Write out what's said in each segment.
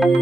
Доброго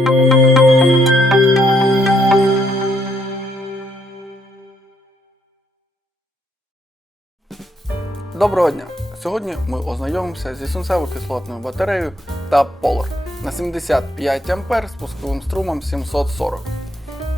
дня! Сьогодні ми ознайомимося зі свинцево-кислотною батареєю та Polar на 75 А з пусковим струмом 740.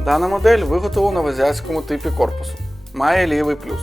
Дана модель виготовлена в азіатському типі корпусу. Має лівий плюс.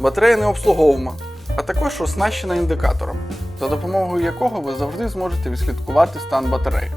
Батарея не обслуговуема, а також оснащена індикатором, за допомогою якого ви завжди зможете відслідкувати стан батареї.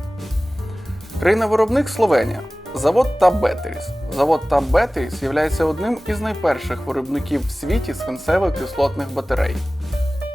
Країна-виробник Словенія. Завод Batteries. Завод Batteries є одним із найперших виробників в світі свинцевих кислотних батарей.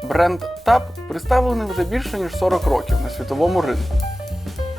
Бренд Tab представлений вже більше ніж 40 років на світовому ринку.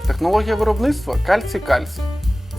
Технологія виробництва кальцій-кальцій.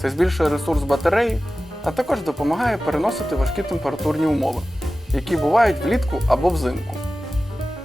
Це збільшує ресурс батареї, а також допомагає переносити важкі температурні умови, які бувають влітку або взимку.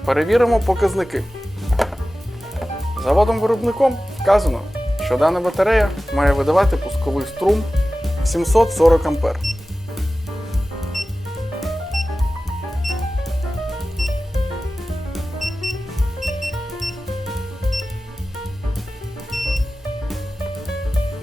Перевіримо показники. Заводом-виробником вказано, що дана батарея має видавати пусковий струм 740 А.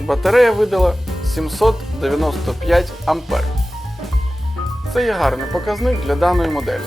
Батарея видала 795 А. Це є гарний показник для даної моделі.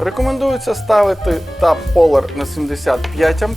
Рекомендується ставити Tab Polar на 75 А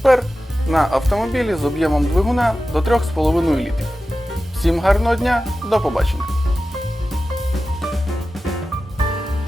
на автомобілі з об'ємом двигуна до 3,5 літрів. Всім гарного дня, до побачення!